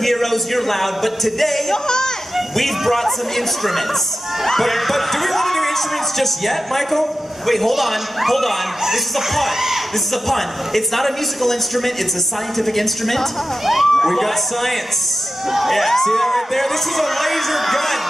Powerful, you're loud, but today we've brought some instruments. But, but do we want to do instruments just yet, Michael? Wait, hold on, hold on. This is a pun. This is a pun. It's not a musical instrument, it's a scientific instrument. Uh-huh. We got science. Yeah. See that right there? This is a laser gun.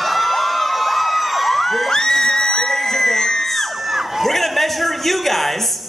We're using laser guns. We're gonna measure you guys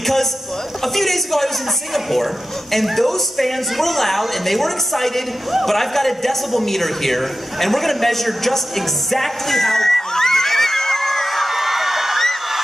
because a few days ago I was in Singapore and those fans were loud and they were excited, but I've got a decibel meter here and we're gonna measure just exactly how loud.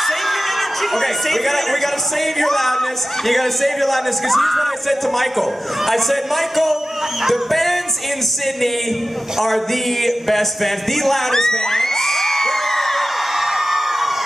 Save your energy. Okay, Save we gotta we gotta save your loudness. You gotta save your loudness because here's what I said to Michael. I said, Michael, the bands in Sydney are the best fans, the loudest fans.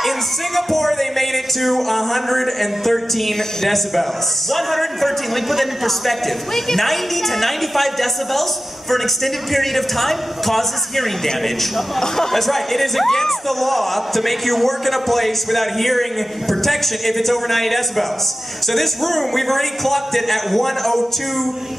In Singapore, they made it to 113 decibels. 113, let me put that in perspective. 90 to 95 decibels for an extended period of time causes hearing damage. That's right. It is against the law to make you work in a place without hearing protection if it's over 90 decibels. So this room, we've already clocked it at 102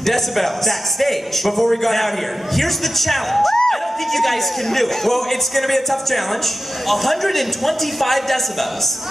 decibels Backstage. before we got Now, out here. Here's the challenge. Think you guys can do it. Well, it's going to be a tough challenge. 125 decibels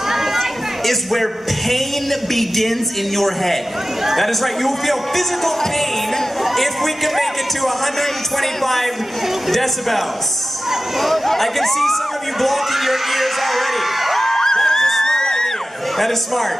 is where pain begins in your head. That is right. You will feel physical pain if we can make it to 125 decibels. I can see some of you blocking your ears already. That is a smart idea. That is smart.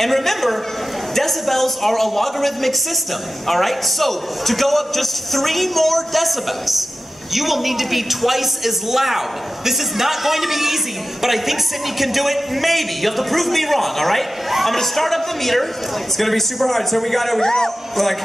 And remember, decibels are a logarithmic system, all right? So, to go up just three more decibels, you will need to be twice as loud. This is not going to be easy, but I think Sydney can do it. Maybe. You have to prove me wrong, all right? I'm going to start up the meter. It's gonna be super hard. So we gotta, we gotta like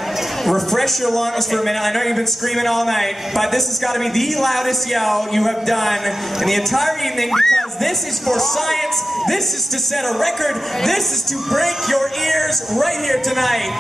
refresh your lungs for a minute. I know you've been screaming all night, but this has got to be the loudest yell you have done in the entire evening because this is for science. This is to set a record. This is to break your ears right here tonight.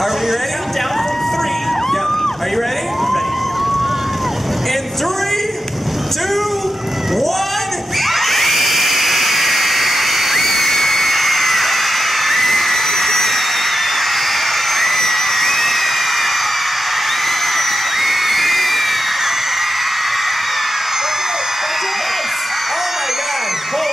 Are we ready? Down from three. Yeah. Are you ready? Three, two, one.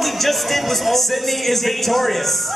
What we just did was all Sydney is victorious.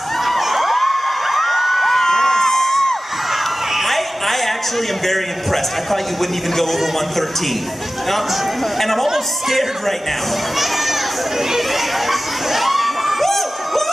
Actually am very impressed. I thought you wouldn't even go over 113. Um, and I'm almost scared right now. Woo! Woo!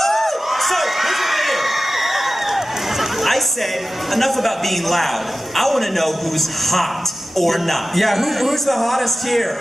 So, here's what we're do. I said, enough about being loud. I want to know who's hot or not. Yeah, who, who's the hottest here?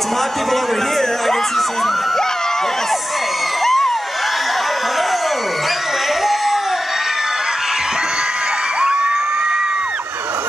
Some hot people over here. I can see some. Yes. Hello. By the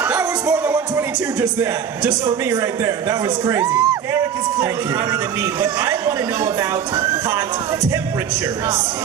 That was more than 122 just then. Just for me right there. That was crazy. Derek is clearly hotter than me, but I want to know about hot temperatures.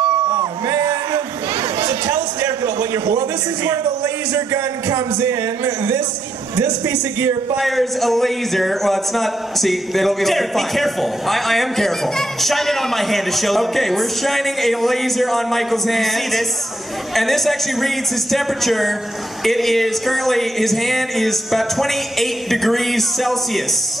Man. So tell us, Derek, about what you're holding. Well, this is your where the laser gun comes in. This this piece of gear fires a laser. Well, it's not. See, it'll be Derek, be fine. careful. I, I am careful. Shine it on my hand to show them. Okay, we're shining a laser on Michael's hand. See this? And this actually reads his temperature. It is currently, his hand is about 28 degrees Celsius.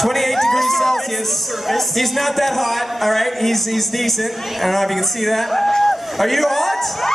28 degrees Celsius. He's not that hot, all right? He's, he's decent. I don't know if you can see that. Are you hot?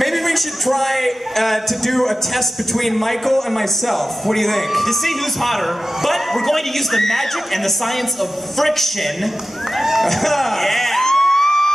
Maybe we should try uh, to do a test between Michael and myself. What do you think? To see who's hotter, but we're going to use the magic and the science of friction. yeah.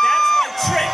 That's my trick.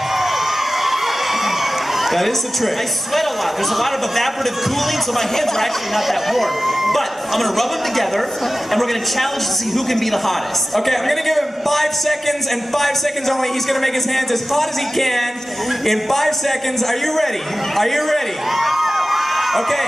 That is the trick. I sweat There's a lot of evaporative cooling, so my hands are actually not that warm. But I'm gonna rub them together, and we're gonna challenge to see who can be the hottest. Okay, I'm gonna give him five seconds and five seconds only. He's gonna make his hands as hot as he can in five seconds. Are you ready? Are you ready? Okay,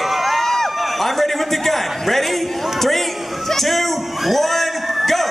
I'm ready with the gun. Ready? Three, two, one, go!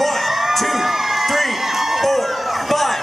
One, two, three, four, five.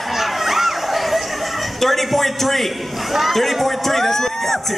35 30.3. 30.3, that's what he got to.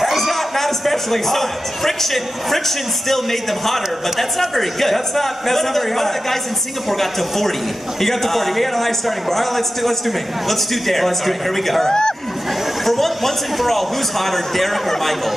That was not, not especially So hot. friction, friction still made them hotter, but that's not very good. That's not- that's one not the, very One of hot. the guys in Singapore got to 40. He got to 40. Uh, he had a high starting bar. All right, let's do, let's do me. Let's do Derek. Let's do All right, me. here we go. All right. For one, once and for all, who's hotter, Derek or Michael?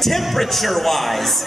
Temperature-wise,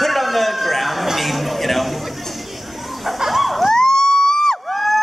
put it on the ground. I mean, you know.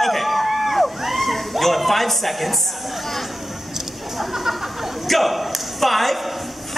Okay. You'll have five seconds. Go. Five,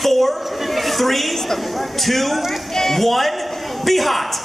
four, three, two, one. Be hot.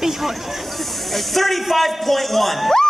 Be hot. 35.1.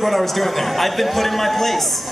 scientific what I was doing there. I've been put in my place.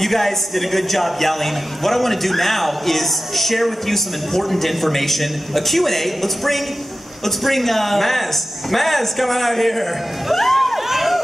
You guys did a good job yelling. What I want to do now is share with you some important information. A Q&A. Let's bring, let's bring, uh, Maz, Maz, come on out here.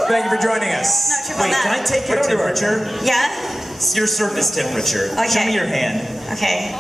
Thank you for joining us. Not sure about wait, can I take your What do I do? temperature? Yeah? It's your surface temperature. Show me your hand. Okay.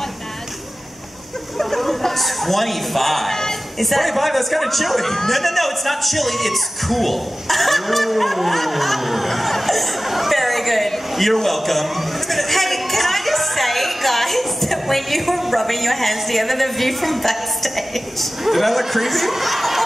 25. Is that 25, that's kind of chilly. No, no, no, it's not chilly, it's cool. very good? You're welcome. Hey, can I just say, guys, that when you were rubbing your hands together, the view from backstage. Did that look creepy?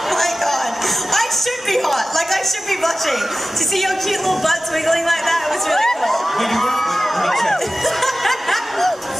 Oh my god. I should be hot. Like, I should be blushing. To see your cute little butts wiggling like that it was really cool. Wait, you were- let me check.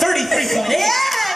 33.8. Yeah,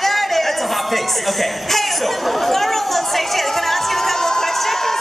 there it is. That's a hot face. Okay. Hey, So, we're all on stage together. Can I ask you a couple of questions?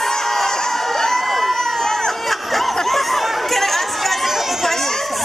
Can I ask you guys a couple of questions?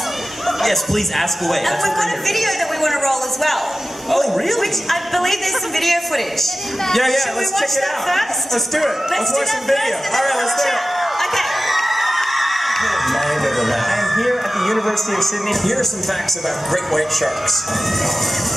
Yes, please ask away. And That's we've got a video that we want to roll as well. Oh, really? Which I believe there's some video footage. Yeah, yeah, Should let's watch check it that out. first? Let's do it. Let's, Let's, do watch some video. first and All then right, we'll let's do it. Okay. I am here at the University of Sydney. Here are some facts about great white sharks.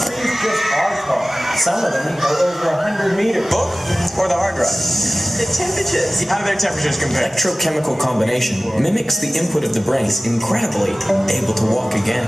These just are tall. Some of them are over 100 meters. Book or the hard drive? The temperatures. How do their temperatures compare? Electrochemical combination mimics the input of the brain. Incredibly able to walk again.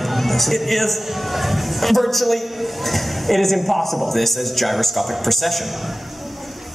It is virtually, it is impossible. This is gyroscopic precession.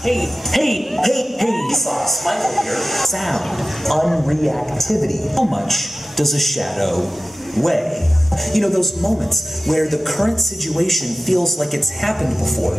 Hey, hey, hey, hey. Sauce, Michael here. Sound. Unreactivity. How much does a shadow weigh? You know, those moments where the current situation feels like it's happened before.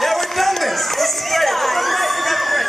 Yeah, we've done this. This is great.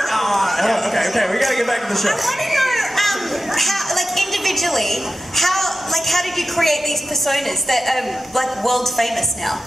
Ah, okay, okay, we gotta get back to the show. I want to know um, how, like individually, how, like, how did you create these personas that are like world famous now?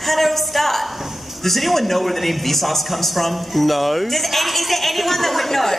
How did it all start? Does anyone know where the name Vsauce comes from? No. Does any, is there anyone that would know?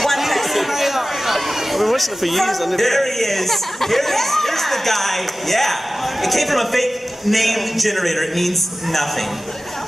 One person. I've been watching it for years. I never. There he is. Here's, here's the guy. Yeah. It came from a fake name generator. It means nothing.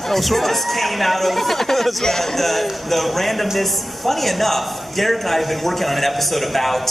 That's It just came out of the, the, the randomness. Funny enough, Derek and I have been working on an episode about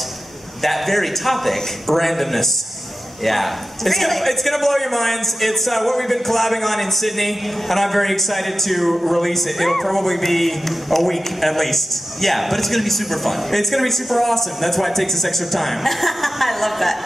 that very topic. Randomness. Yeah. It's gonna, it's gonna blow your minds. It's uh, what we've been collabing on in Sydney, and I'm very excited to release it. It'll probably be a week at least. Yeah, but it's going to be super fun. It's gonna be super awesome. That's why it takes us extra time. I love that.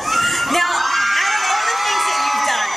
Now, out of all the things that you've done,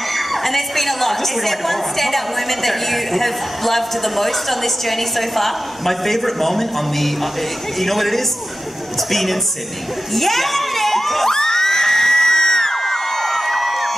and there's been a lot, Just is there one moron. standout moment that you have loved the most on this journey so far? My favorite moment on the, on, eh, you know what it is? It's being in Sydney. Yeah, it is!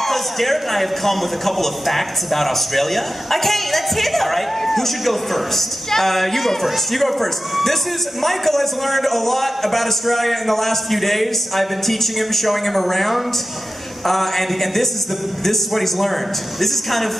Because Derek and I have come with a couple of facts about Australia. Okay, let's hear them. All right, who should go first? Uh, you go first. You go first. This is Michael has learned a lot about Australia in the last few days. I've been teaching him, showing him around, uh, and and this is the this is what he's learned. This is kind of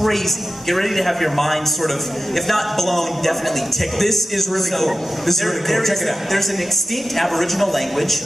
crazy. Get ready to have your mind sort of, if not blown, definitely tickled. This is really So, cool. This is really cool. Check is- it out. There's an extinct Aboriginal language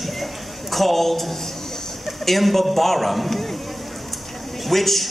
called Mbabaram, which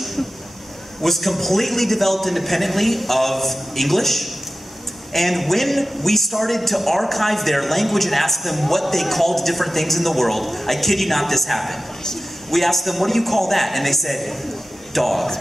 was completely developed independently of English. And when we started to archive their language and ask them what they called different things in the world, I kid you not, this happened. We asked them, what do you call that? And they said, dog.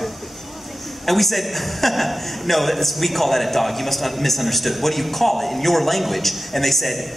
And we said, no, that's, we call that a dog. You must have misunderstood. What do you call it in your language? And they said,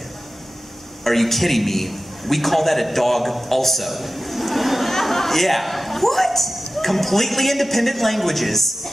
are you kidding me? We call that a dog also. Yeah. What? Completely independent languages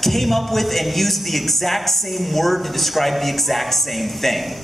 came up with and used the exact same word to describe the exact same thing.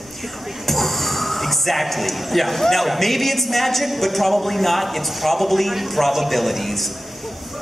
Exactly. Yeah. Now, Yeah. maybe it's magic, but probably not. It's probably probabilities.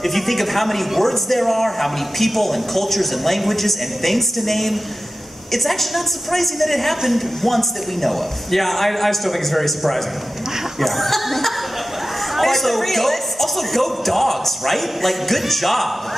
If you think of how many words there are, how many people and cultures and languages and things to name, it's actually not surprising that it happened once that we know of. Yeah, I, I still think it's very surprising. Yeah. Also, go, also go dogs, right? Like, good job.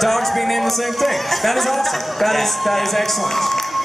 Dogs being named the same thing. That is awesome. That is that is excellent.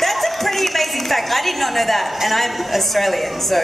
That's a pretty amazing fact. I did not know that, and I'm Australian, so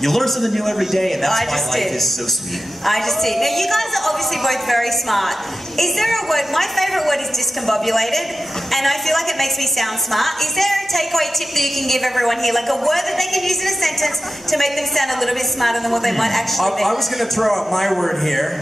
You learn something new every day, and that's I why just life did. is so sweet. I just did. Now, you guys are obviously both very smart. Is there a word? My favorite word is discombobulated, and I feel like it makes me sound smart. Is there a takeaway tip that you can give everyone here, like a word that they can use in a sentence to make them sound a little bit smarter than what they might actually be? I, I was going to throw out my word here.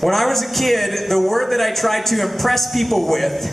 When I was a kid, the word that I tried to impress people with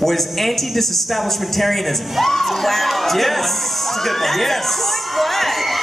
was anti-disestablishmentarianism. Wow. Yes. It's a good one. Yes. Good.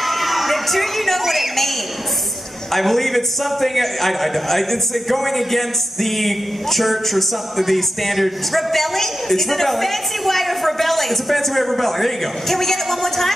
Now, do you know what it means? I believe it's something. I, I, I, it's going against the church or something. The standard. Rebelling? It's is rebelling. it a fancy way of rebelling? It's a fancy way of rebelling. There you go. Can we get it one more time?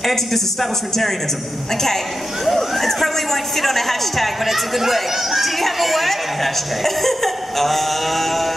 Anti-disestablishmentarianism. Okay. It probably won't fit on a hashtag, but it's a good word. Do you have a word? Hashtag. uh,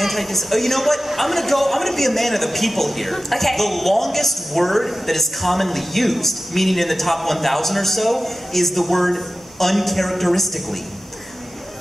anti dis. Oh, you know what? I'm gonna go. I'm gonna be a man of the people here. Okay. The longest word that is commonly used, meaning in the top 1,000 or so, is the word uncharacteristically.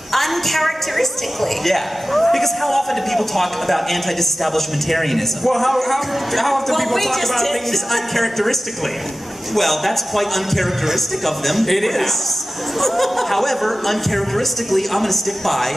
Uncharacteristically. Yeah. Because how often do people talk about anti-disestablishmentarianism? Well, how, how, how often Well, people talk about did. things uncharacteristically? Well, that's quite uncharacteristic of them. It is. perhaps. However, uncharacteristically, I'm gonna stick by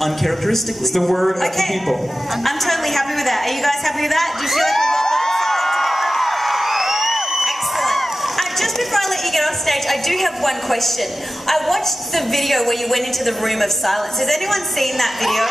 uncharacteristically. It's the word of the people. I'm totally happy with that. Are you guys happy with that? Do you feel like we've all learned something together? Excellent. Uh, just before I let you get off stage, I do have one question. I watched the video where you went into the room of silence. Has anyone seen that video?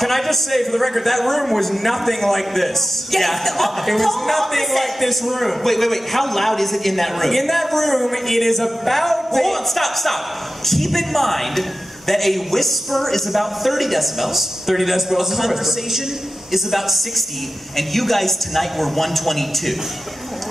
Can I just say, for the record, that room was nothing like this. Yes, Yeah. the It was nothing opposite. like this room. Wait, wait, wait. How loud is it in that room? In that room, it is about. Hold on, stop, stop. Keep in mind that a whisper is about 30 decibels. 30 decibels is a whisper. Conversation is about 60, and you guys tonight were 122.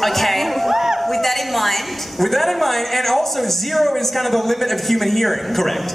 Okay. With that in mind, With that in mind, and also zero is kind of the limit of human hearing. Correct.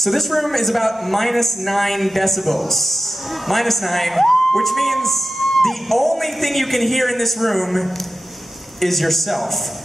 So this room is about minus nine decibels. Minus nine, which means the only thing you can hear in this room is yourself.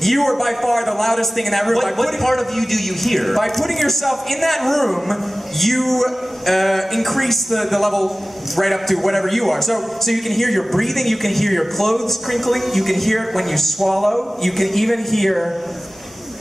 You are by far the loudest thing in that room. By What, what putting- part of you do you hear? By putting yourself in that room, you uh, increase the, the level right up to whatever you are. So, so you can hear your breathing, you can hear your clothes crinkling, you can hear it when you swallow, you can even hear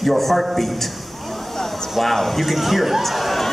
your heartbeat. Wow. You can hear it.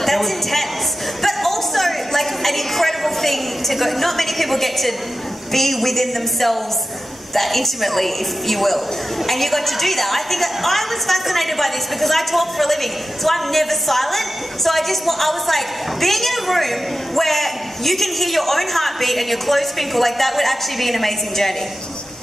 that's intense. But also, like, an incredible thing to go. Not many people get to be within themselves that intimately, if you will. And you got to do that. I think I was fascinated by this because I talk for a living, so I'm never silent. So I just, I was like, being in a room where you can hear your own heartbeat and your clothes crinkle, like that would actually be an amazing journey.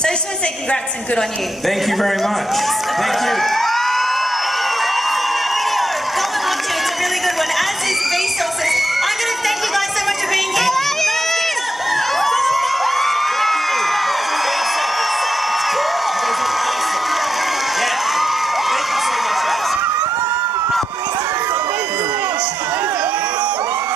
So I just want to say congrats and good on you. Thank you very much. Thank you.